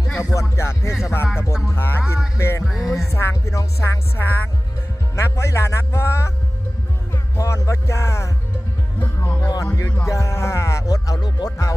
มขบวนจากเทศบาลตำบลผาอินเปงสร้างพี่น้องสร้างสร้างนักบ่อีลานักบ่พอนบ่จ้าพอนยืนจ้าอดเอาลูกอดเอา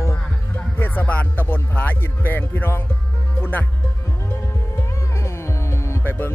เทศบาลตำบลผาอินเปงพี่น้องคุณนะไปเบิง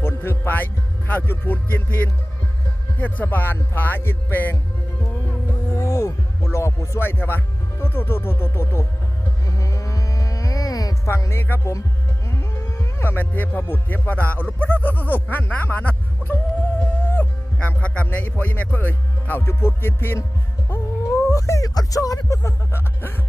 คนถือไปข้าวจุดพูนกินพินเทศบาลผาอินเปงผู้รอผู้ช่วยแท้ปะตู้ตู้ตู้ตู้ตู้ตู้ตู้อื้อหือฝั่ง นี้ครับผมมันเป็นเทพบุตรเทพดาเอาลูกปุ๊บตุ๊ตุ๊ตุ๊ตุ๊หันน้ามานะงามขากรรมในอีพออีแม่ก็เอ่ยเข่าจุพูดกินพินโอ้ยอัดช้อน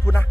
พูดนะ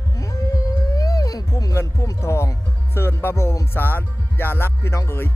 พุ่มเงินพุ่มทองเซินบาโรมสารยาลักพี่น้องเอ๋ย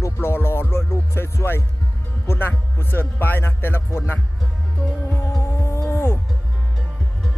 รูปรอรอรูปสวยๆคุณนะคุณเสิร์นไปนะ แต่ละคนนะ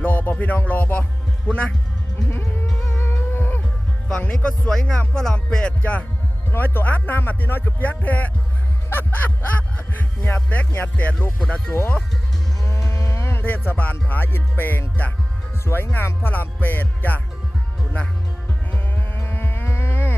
รอบอพี่น้องรอบอคุณนะ ฝั่งนี้ก็สวยงามพระรามเปดจ้ะน้อยตัวอาบน้ำมาตีน้อยกับยักแท้เงียบแตกเงียบแต่ลูกคุณนะโจอืมเทศบาลผาอินเปงจ้ะสวยงามพระรามเปดจ้ะคุณนะอืม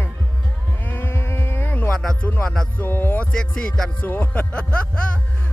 อืมนวดนะสูนวดนะโซเซ็กซี่จังโซ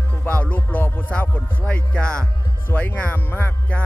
ผู้บ่าวรูปรอผู้สาวคนสวยจ้าสวยงามมากจ้า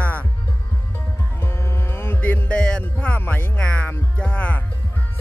ดินแดนผ้าไหมงามจ้า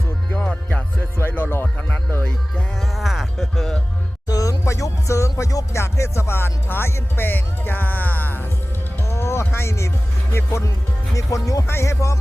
สุดยอดจ้าสวยๆหล่อๆทั้งนั้นเลยจ้าเสริงประยุกต์เสริงประยุกต์จากเทศบาลผาอินแปงจ้า โอ้ให้นี่มีคนมีคนยุให้ให้พร้อม